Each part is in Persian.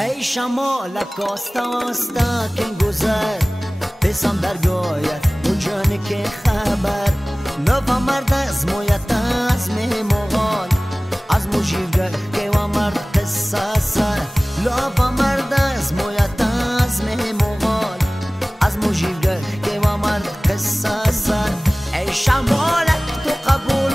ای شمال کاستا که گذر بسم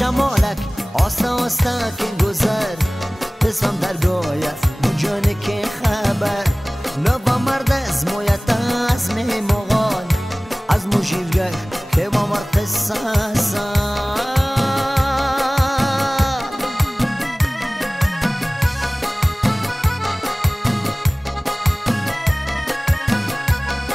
شمالک آستا آستا که گذر بسم در گایه بجانه که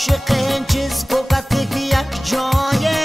عاشق این چیز فقط یک جایه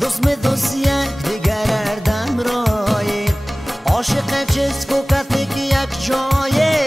دوست می دوست یک دیگر اردم رایه عاشق چیز فقط یک جایه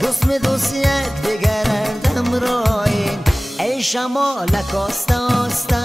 دوست می دوست یک دیگر اردم رایه ای شمال آستا آستا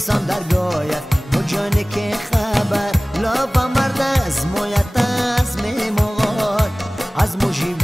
نیسان درگایت مجانه که خبر لاپا مرد از مویت از میمار از مجیب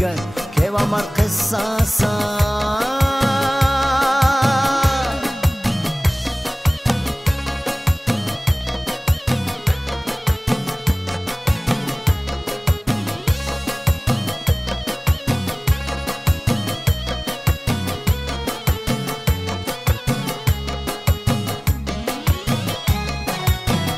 که و مر قصاصان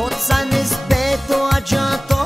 Kocanız beto aca to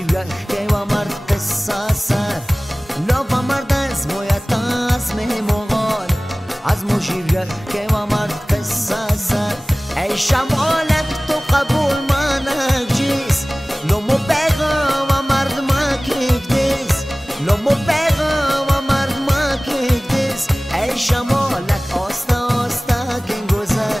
شمالت تو قبول ما نجیس نمو بگم و مرد ما کردیس نمو بگم و مرد ما کردیس ای شمالت آستا آستا کن گذر.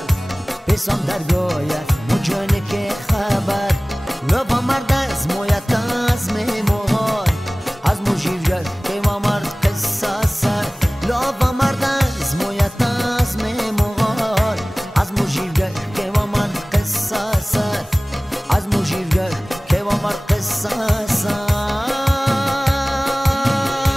پیسام در گایت مجانه که خبر. نو مرد از مویت